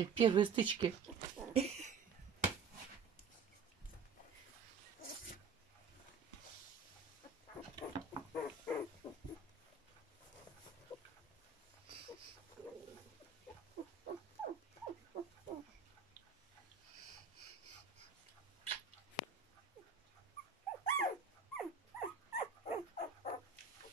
Смотри, первые стычки.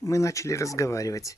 Мы начали разговаривать.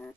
her